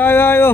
আয় আয় ও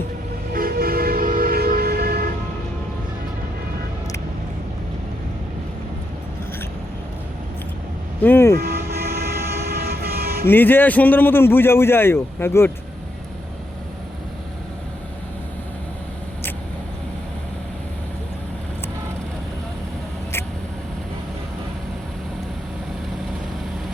হুম নিজে সুন্দর মতন বুঝা বুঝা আইও হ্যাঁ গুড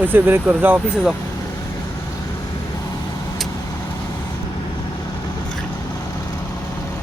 ওইসে ব্রেক করো, যাও অফিসে যাও।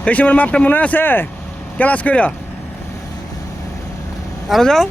এই সময় মাপটা মনে আছে? ক্লাস করিয়া আরও যাও।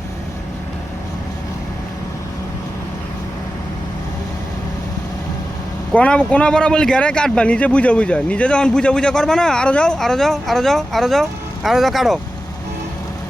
কোনা কোনা বরাবর ঘেরে কাটবা, নিজে বুঝা বুঝা। নিজে যখন বুঝা বুঝা করবা না, আরও যাও আরও যাও আরও যাও আরও যাও আরও যাও, কাটো।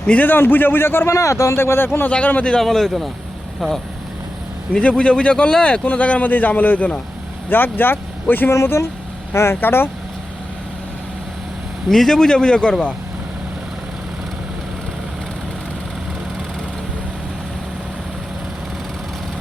নিজে যখন বুঝা বুঝা করবা না, তখন দেখবা কোনো জায়গার মধ্যে জামালা হইতো না। হ্যাঁ। নিজে বুঝা বুঝা করলে কোনো জায়গার মধ্যে জামালা হইতো না। যাক যাক, ওই সীমার মতন। হ্যাঁ কাটো। নিজে বুঝা বুঝে করবা।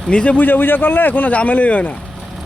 নিজে বুঝা বুঝা করলে কোনো ঝামেলাই হয় না।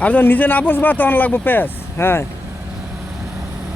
আর যখন নিজে না বুঝবা, তখন লাগবো প্যাস হ্যাঁ।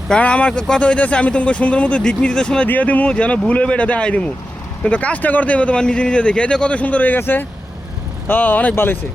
কারণ আমার কথা হইতেছে, আমি তোমাকে সুন্দর মতো দিক নির্দেশনা দিয়ে দিমু, যেন ভুল এটা দেখাই দিমু। কিন্তু কাজটা করতে হবে তোমার নিজে নিজে দেখে। এই যে কত সুন্দর হয়ে গেছে। হ্যাঁ অনেক ভালো হয়েছে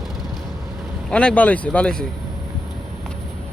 অনেক ভালো হয়েছে ভালো হয়েছে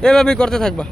এভাবেই করতে থাকবা।